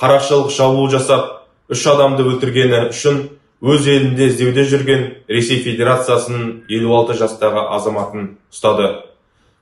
қарақшылық шабуыл жасап үш адамды өлтіргені үшін өз елінде іздеуде жүрген ресей федерациясының елу алты жастағы азаматын ұстады.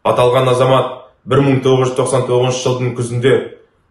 Аталған азамат 1999 жылдың күзінде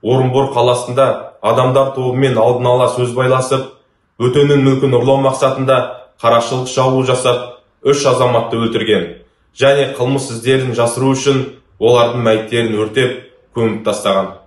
орынбор қаласында адамдар тобымен алдын ала сөз байласып бөтеннің мүлкін ұрлау мақсатында қарақшылық шабуыл жасап үш азаматты өлтірген және қылмыс іздерін жасыру үшін олардың мәйіттерін өртеп көміп тастаған.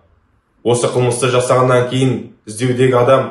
Осы қылмысты жасағаннан кейін іздеудегі адам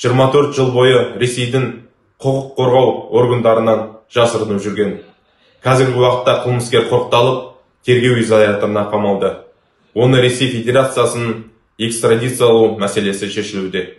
24 жыл бойы ресейдің құқық қорғау органдарынан жасырынып жүрген. Қазіргі уақытта қылмыскер құрықталып тергеу изоляторына қамалды. Оны ресей федерациясының экстрадициялау мәселесі шешілуде.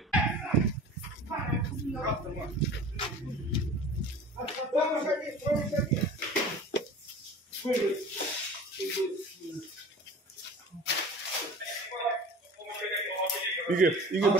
이게 이게 아.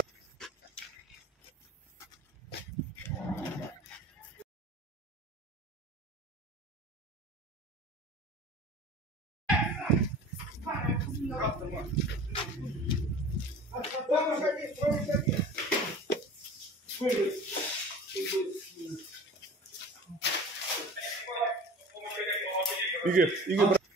이게 이게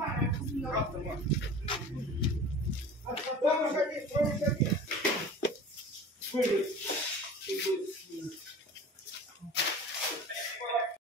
Bak, bak.